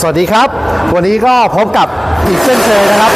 สวัสดีครับ วันนี้ก็พบกับอีกเช่นเคยนะครับ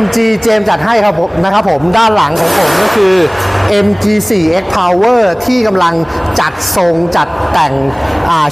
MG เจมจัดให้ครับผมนะครับผมด้านหลังของผมก็คือ MG4X Power ที่กำลังจัดทรงจัดแต่ง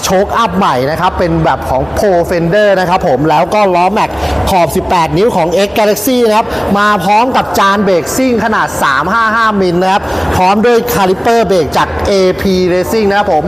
โชคอัพใหม่นะครับ เป็นแบบของ Pro Fender นะครับผมแล้วก็ล้อแม็ก ขอบ 18 นิ้วของ X Galaxy นะครับ มาพร้อมกับจานเบรกซิ่งขนาด 355 มิลนะครับ พร้อมด้วยคาลิเปอร์เบรกจาก AP Racing นะครับผม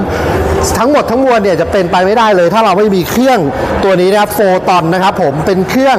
ทั้งหมดทั้งมวลเนี่ยจะเป็นไปไม่ได้เลย ถ้าเราไม่มีเครื่องตัวนี้นะครับโฟตอนนะครับผมเป็นเครื่อง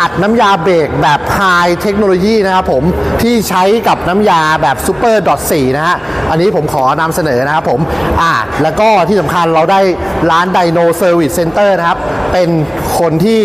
อัดน้ำยาเบรกแบบไฮเทคโนโลยีนะครับผมที่ใช้กับน้ำยาแบบซูเปอร์ดอทสี่นะฮะอันนี้ผมขอนำเสนอนะครับผมอ่าแล้วก็ที่สำคัญเราได้ร้านไดโนเซอร์วิสเซ็นเตอร์นะครับ เป็นคนที่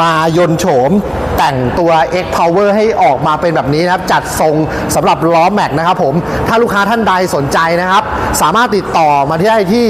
มายนโฉม แต่งตัว X Power ให้ออกมาเป็นแบบนี้นะครับ จัดทรงสำหรับล้อแม็กนะครับผม ถ้าลูกค้าท่านใดสนใจนะครับ สามารถติดต่อมาที่ได้ที่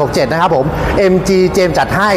0825709467 นะครับผม MG เจมจัดให้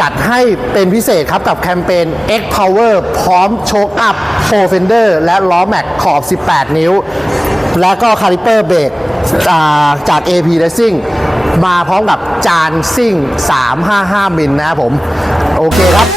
จัดให้เป็นพิเศษครับกับแคมเปญ X Power พร้อมโชคอัพโฟเฟนเดอร์และล้อแม็กขอบ 18 นิ้ว และก็คาลิเปอร์เบรก จาก AP Racing มาพร้อมกับจานซิ่ง 355 มิลนะครับผม โอเคครับ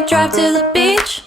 car drive to the beach.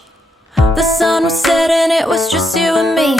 The sun was setting, it was just you and me.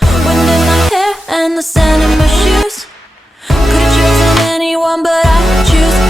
Wind in my hair and the sand in my shoes. Could've chosen anyone, but I choose